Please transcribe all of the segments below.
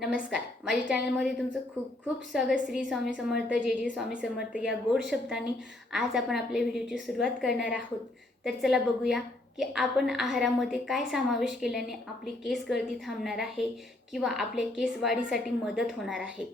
नमस्कार. माझ्या चॅनलमध्ये तुमचं खूप खूप स्वागत. श्री स्वामी समर्थ जे जे स्वामी समर्थ या गोड शब्दांनी आज आपण आपल्या व्हिडिओची सुरुवात करणार आहोत. तर चला बघूया की आपण आहारामध्ये काय समावेश केल्याने आपली केस गळती थांबणार आहे किंवा आपल्या केस वाढीसाठी मदत होणार आहे.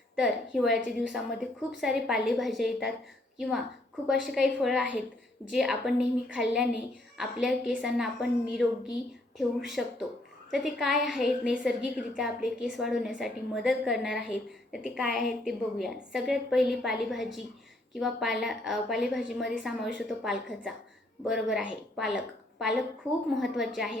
तर हिवाळ्याच्या दिवसामध्ये खूप सारे पालेभाज्या येतात किंवा खूप असे काही फळं आहेत जे आपण नेहमी खाल्ल्याने आपल्या केसांना आपण निरोगी ठेवू शकतो. तर ते काय आहेत? नैसर्गिकरित्या आपले केस वाढवण्यासाठी मदत करणार आहेत. तर ते काय आहेत ते बघूया. सगळ्यात पहिली पालेभाजी किंवा पाला पालेभाजीमध्ये समावेश होतो पालकाचा. बरोबर आहे. पालक. पालक खूप महत्त्वाचे आहे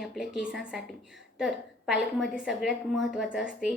आपल्या केसांसाठी. तर पालकमध्ये सगळ्यात महत्त्वाचं असते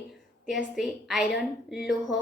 ते असते आयरन लोह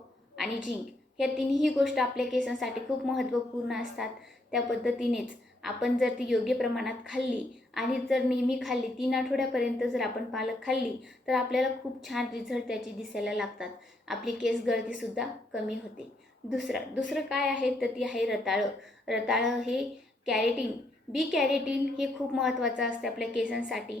आणि झिंक. ह्या तिन्ही गोष्ट आपल्या केसांसाठी खूप महत्त्वपूर्ण असतात. त्या पद्धतीनेच. आपण जर ती योग्य प्रमाणात खाल्ली आणि जर नेहमी खाल्ली तीन आठवड्यापर्यंत जर आपण पालक खाल्ली तर आपल्याला खूप छान रिझल्ट त्याची दिसायला लागतात. आपली केस गळतीसुद्धा कमी होते. दुसरं दुसरं काय आहे? तर ती आहे रताळं. रताळं हे कॅरेटीन बी कॅरेटीन हे खूप महत्त्वाचं असते आपल्या केसांसाठी.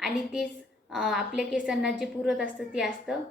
आणि तेच आपल्या केसांना जे पुरत असतं ते असतं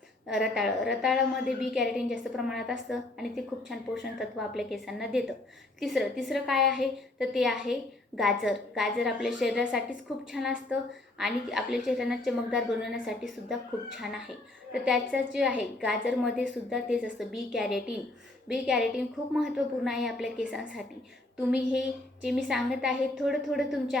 रताळं. रताळामध्ये बी कॅरेटीन जास्त प्रमाणात असतं आणि ते खूप छान पोषण तत्व आपल्या केसांना देतं. तिसरं तिसरं काय आहे? तर ते आहे गाजर. गाजर आपल्या शरीरासाठीच खूप छान असतं आणि आपल्या चेहऱ्यांना चमकदार बनवण्यासाठी सुद्धा खूप छान आहे. तर त्याचं जे आहे गाजरमध्ये सुद्धा तेच असतं बी कॅरेटीन बी कॅरेटीन खूप महत्त्वपूर्ण आहे आपल्या केसांसाठी. तुम्ही हे जे मी सांगत आहे थोडं थोडं तुमच्या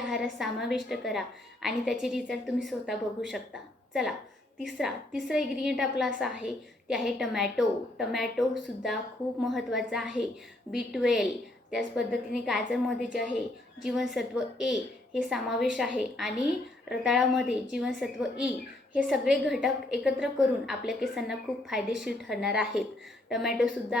आहारात समाविष्ट करा आणि त्याचे रिझल्ट तुम्ही स्वतः बघू शकता. चला तिसरा तिसरा इन्ग्रेडियंट आपला असा आहे ते आहे टमॅटो टमॅटोसुद्धा खूप महत्त्वाचा आहे. बी ट्वेल त्याच पद्धतीने गाजरमध्ये जे आहे जीवनसत्व ए हे समावेश आहे आणि रताळामध्ये जीवनसत्व ई हे सगळे घटक एकत्र करून आपल्या केसांना खूप फायदेशीर ठरणार आहेत. टमॅटोसुद्धा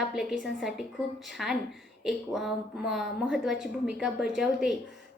आपल्या केसांसाठी खूप छान एक म महत्त्वाची भूमिका बजावते.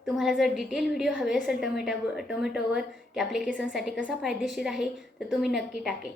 तुम्हाला जर डिटेल व्हिडिओ हवे असेल टोमॅटो टोमॅटोवर की आपल्या केसांसाठी कसा फायदेशीर आहे तर तुम्ही नक्की टाकेल.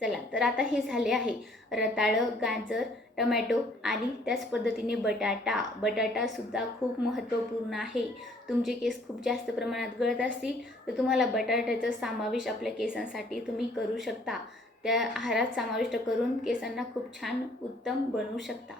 चला तर आता हे झाले आहे. रताळं गाजर टमॅटो आणि त्याच पद्धतीने बटाटा. बटाटासुद्धा खूप महत्त्वपूर्ण आहे. तुमचे केस खूप जास्त प्रमाणात गळत असतील तर तुम्हाला बटाट्याचा समावेश आपल्या केसांसाठी तुम्ही करू शकता. त्या आहारात समाविष्ट करून केसांना खूप छान उत्तम बनवू शकता.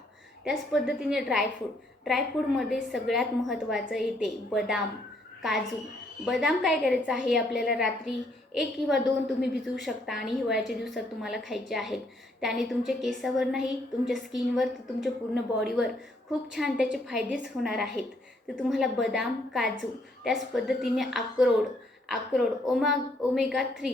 त्याच पद्धतीने ड्रायफ्रूट ड्रायफ्रूटमध्ये सगळ्यात महत्त्वाचं येते बदाम काजू. बदाम काय करायचं आहे आपल्याला रात्री एक किंवा दोन तुम्ही भिजवू शकता आणि हिवाळ्याच्या दिवसात तुम्हाला खायचे आहेत. त्याने तुमच्या केसावर नाही तुमच्या स्किनवर तर तुमच्या पूर्ण बॉडीवर खूप छान त्याचे फायदेच होणार आहेत. तर तुम्हाला बदाम काजू त्याच पद्धतीने अक्रोड अक्रोड ओमा ओमेगा थ्री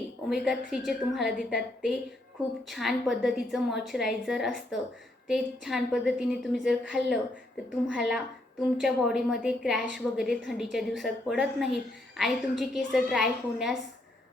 ओमेगा थ्री जे तुम्हाला देतात. ते खूप छान पद्धतीचं मॉइश्चरायझर असतं. ते छान पद्धतीने तुम्ही जर खाल्लं तर तुम्हाला तुमच्या बॉडीमध्ये क्रॅश वगैरे थंडीच्या दिवसात पडत नाहीत आणि तुमची केस ड्राय होण्यास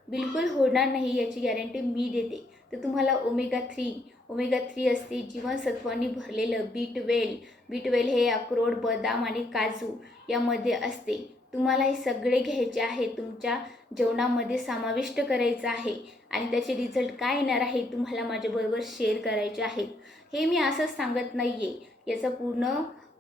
बिलकुल होणार नाही याची गॅरंटी मी देते. तर तुम्हाला ओमेगा थ्री ओमेगा थ्री असते जीवनसत्वांनी भरलेलं बीटवेल बीटवेल हे अक्रोड बदाम आणि काजू यामध्ये असते. तुम्हाला हे सगळे घ्यायचे आहे तुमच्या जेवणामध्ये समाविष्ट करायचं आहे आणि त्याचे रिझल्ट काय येणार आहे तुम्हाला माझ्याबरोबर शेअर करायचे आहेत. हे मी असंच सांगत नाही आहे याचा पूर्ण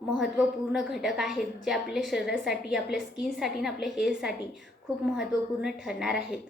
महत्त्वपूर्ण घटक आहेत जे आपल्या शरीरासाठी आपल्या स्किनसाठी आणि आपल्या हेअरसाठी खूप महत्त्वपूर्ण ठरणार आहेत.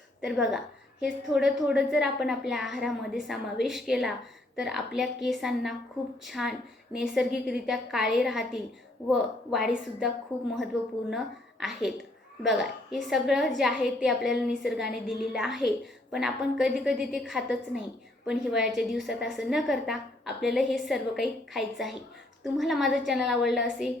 तर बघा हे थोडं थोडं जर आपण आपल्या आहारामध्ये समावेश केला तर आपल्या केसांना खूप छान नैसर्गिकरित्या काळे राहतील. व वाढीसुद्धा खूप महत्त्वपूर्ण आहेत. बघा हे सगळं जे आहे ते आपल्याला निसर्गाने दिलेलं आहे. पण आपण कधी कधी ते खातच नाही. पण हिवाळ्याच्या दिवसात असं न करता आपल्याला हे सर्व काही खायचं आहे. तुम्हाला माझं चॅनल आवडलं असेल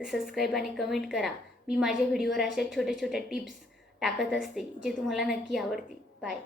तर सबस्क्राईब आणि कमेंट करा. मी माझ्या व्हिडिओवर अशा छोट्या छोट्या टिप्स टाकत असते जे तुम्हाला नक्की आवडतील. बाय.